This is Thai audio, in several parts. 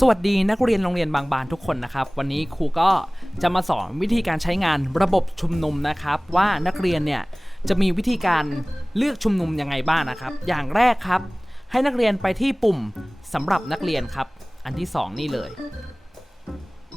สวัสดีนักเรียนโรงเรียนบางบานทุกคนนะครับ วันนี้ครูก็จะมาสอนวิธีการใช้งานระบบชุมนุมนะครับ ว่านักเรียนเนี่ยจะมีวิธีการเลือกชุมนุมยังไงบ้างนะครับ อย่างแรกครับ ให้นักเรียนไปที่ปุ่มสำหรับนักเรียนครับ อันที่สองนี่เลย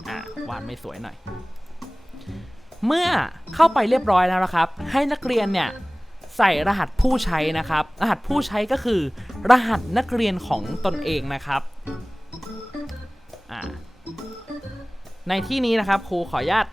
อ่าวาดไม่สวยหน่อย เมื่อเข้าไปเรียบร้อยแล้วนะครับ ให้นักเรียนเนี่ยใส่รหัสผู้ใช้นะครับ รหัสผู้ใช้ก็คือ รหัสนักเรียนของตนเองนะครับ ในที่นี้นะครับครูขออนุญาต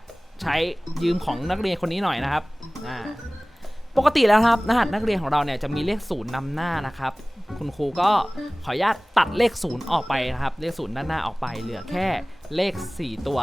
ใช้ยืมของนักเรียนคนนี้หน่อยนะครับอ่าปกติแล้วครับรหัสนักเรียนของเราเนี่ยจะมีเลขศูนย์นำหน้านะครับ คุณครูก็ขออนุญาตตัดเลขศูนย์ออกไปนะครับ เลขศูนย์ด้านหน้าออกไป เหลือแค่เลข 4 ตัว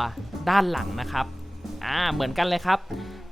ด้านหลังนะครับอ่าเหมือนกันเลยครับ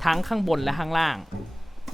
ทั้งข้างบนและข้างล่าง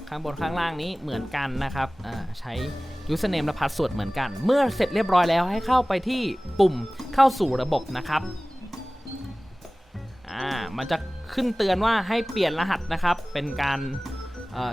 ข้างบนข้างล่างนี้เหมือนกันนะครับอ่าใช้ username และ password เหมือนกัน เมื่อเสร็จเรียบร้อยแล้วให้เข้าไปที่ปุ่มเข้าสู่ระบบนะครับ อ่ามันจะขึ้นเตือนว่าให้เปลี่ยนรหัสนะครับ เป็นการ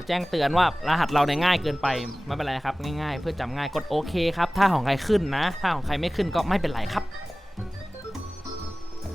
แจ้งเตือนว่ารหัสเราเนี่ยง่ายเกินไปไม่เป็นไรครับ ง่ายๆ เพื่อจำง่ายกดโอเคครับ ถ้าของใครขึ้นนะ ถ้าของใครไม่ขึ้นก็ไม่เป็นไรครับ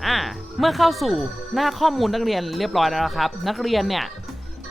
อ่าเมื่อเข้าสู่หน้าข้อมูลนักเรียนเรียบร้อยแล้วครับ นักเรียนเนี่ย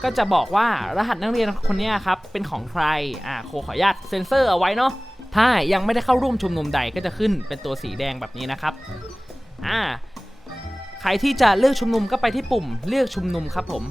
ก็จะบอกว่ารหัสนักเรียนคนนี้ครับเป็นของใครอ่าโคขออนุญาตเซ็นเซอร์เอาไว้เนาะถ้ายังไม่ได้เข้าร่วมชุมนุมใดก็จะขึ้นเป็นตัวสีแดงแบบนี้นะครับอ่า ใครที่จะเลือกชุมนุมก็ไปที่ปุ่มเลือกชุมนุมครับผม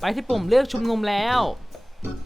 ไปที่ปุ่มเลือกชุมนุมแล้ว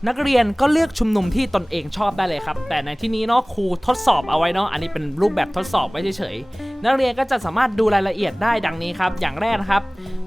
นักเรียนก็เลือกชุมนุมที่ตนเองชอบได้เลยครับ แต่ในที่นี้เนาะครูทดสอบเอาไว้เนาะอันนี้เป็นรูปแบบทดสอบไว้เฉยๆนักเรียนก็จะสามารถดูรายละเอียดได้ดังนี้ครับ อย่างแรกนะครับ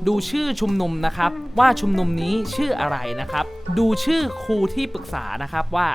ดูชื่อชุมนุมนะครับ ว่าชุมนุมนี้ชื่ออะไรนะครับ ดูชื่อครูที่ปรึกษานะครับว่า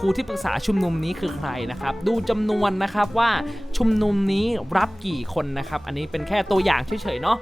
ครูที่ปรึกษาชุมนุมนี้คือใครนะครับ ดูจำนวนนะครับว่าชุมนุมนี้รับกี่คนนะครับ อันนี้เป็นแค่ตัวอย่างเฉยๆเนาะ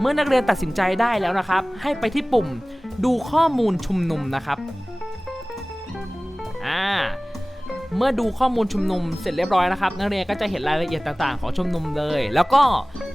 เมื่อนักเรียนตัดสินใจได้แล้วนะครับ ให้ไปที่ปุ่มดูข้อมูลชุมนุมนะครับอ่าเมื่อดูข้อมูลชุมนุมเสร็จเรียบร้อยนะครับ นักเรียนก็จะเห็นรายละเอียดต่างๆ ของชุมนุมเลย แล้วก็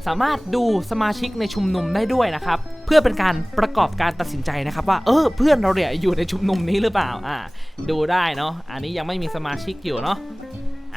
สามารถดูสมาชิกในชุมนุมได้ด้วยนะครับ พื่อเป็นการประกอบการตัดสินใจนะครับว่าเออเพื่อนเราเนี่ยอยู่ในชุมนุมนี้หรือเปล่าอ่าดูได้เนาะอันนี้ยังไม่มีสมาชิกอยู่เนาะ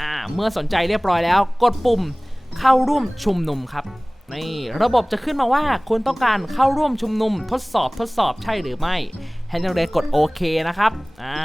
อ่าเมื่อสนใจเรียบร้อยแล้ว กดปุ่มเข้าร่วมชุมนุมครับนี่ระบบจะขึ้นมาว่าคุณต้องการเข้าร่วมชุมนุมทดสอบทดสอบใช่หรือไม่ให้นักเรียนกดโอเคนะครับอ่า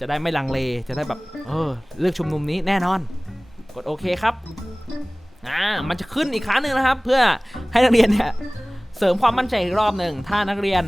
จะได้ไม่ลังเลจะได้แบบเออเลือกชุมนุมนี้แน่นอน กดโอเคครับอ่ามันจะขึ้นอีกครั้งหนึ่งนะครับ เพื่อให้นักเรียนเนี่ย เสริมความมั่นใจอีกรอบหนึ่งถ้านักเรียน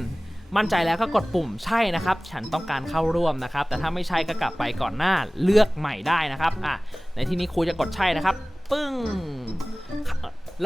มั่นใจแล้วก็กดปุ่มใช่นะครับ ฉันต้องการเข้าร่วมนะครับ แต่ถ้าไม่ใช่ก็กลับไปก่อนหน้าเลือกใหม่ได้นะครับอะในที่นี้ครูจะกดใช่นะครับ ปึ้ง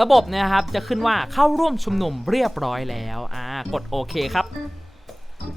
ระบบเนี่ยครับจะขึ้นว่าเข้าร่วมชุมนุมเรียบร้อยแล้วอ่ากดโอเคครับ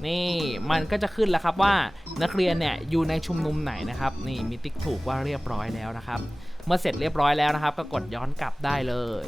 นี่มันก็จะขึ้นแล้วครับว่านักเรียนเนี่ยอยู่ในชุมนุมไหนนะครับ นี่มีติ๊กถูกว่าเรียบร้อยแล้วนะครับ เมื่อเสร็จเรียบร้อยแล้วนะครับ ก็กดย้อนกลับได้เลย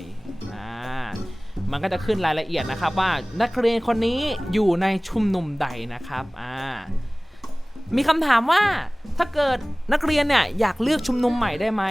อ่า มันก็จะขึ้นรายละเอียดนะครับว่านักเรียนคนนี้อยู่ในชุมนุมใดนะครับอ่ามีคำถามว่าถ้าเกิดนักเรียนเนี่ยอยากเลือกชุมนุมใหม่ได้ไหม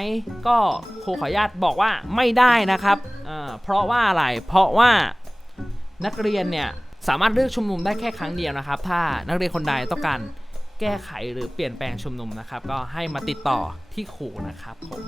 ก็ครูขออนุญาตบอกว่าไม่ได้นะครับอ่าเพราะว่าอะไร เพราะว่านักเรียนเนี่ยสามารถเลือกชุมนุมได้แค่ครั้งเดียวนะครับ ถ้านักเรียนคนใดต้องการแก้ไขหรือเปลี่ยนแปลงชุมนุมนะครับ ก็ให้มาติดต่อที่ครูนะครับผม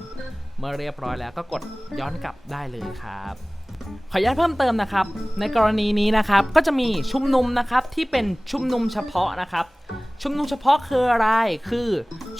เมื่อเรียบร้อยแล้วก็กดย้อนกลับได้เลยครับ ขออนุญาตเพิ่มเติมนะครับ ในกรณีนี้นะครับก็จะมีชุมนุมนะครับที่เป็นชุมนุมเฉพาะนะครับ ชุมนุมเฉพาะคืออะไรคือ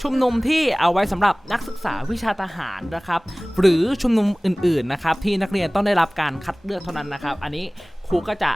ชุมนุมที่เอาไว้สำหรับนักศึกษาวิชาทหารนะครับ หรือชุมนุมอื่นๆนะครับ ที่นักเรียนต้องได้รับการคัดเลือกเท่านั้นนะครับ อันนี้ครูก็จะ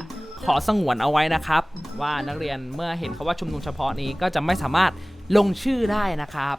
ขอสงวนเอาไว้นะครับ ว่านักเรียนเมื่อเห็นคาว่าชุมนุมเฉพาะนี้ก็จะไม่สามารถลงชื่อได้นะครับ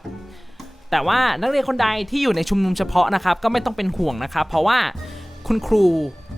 แต่ว่านักเรียนคนใดที่อยู่ในชุมนุมเฉพาะนะครับ ก็ไม่ต้องเป็นห่วงนะครับ เพราะว่าคุณครู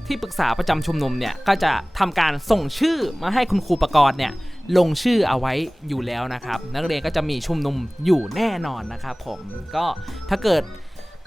ที่ปรึกษาประจำชมรมเนี่ยก็จะทำการส่งชื่อมาให้คุณครูประกรณ์เนี่ยลงชื่อเอาไว้อยู่แล้วนะครับ นักเรียนก็จะมีชุมนุมอยู่แน่นอนนะครับผมก็ถ้าเกิด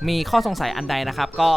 มีข้อสงสัยอันใดนะครับ ก็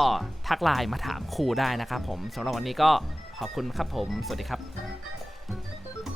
ทักไลน์มาถามครูได้นะครับผมสำหรับวันนี้ก็ขอบคุณครับผม สวัสดีครับ